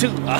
two.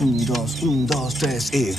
un, dos, un, dos, tres y...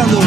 calor.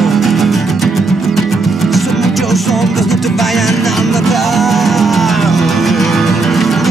Son muchos hombres, no te vayan a matar.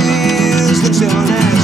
Mis canciones,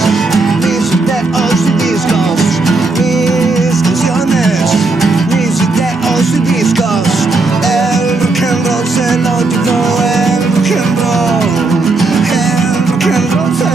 mis videos y discos. Mis canciones, mis videos y discos. El rock and roll se lo llevó, el rock and roll. El rock and roll se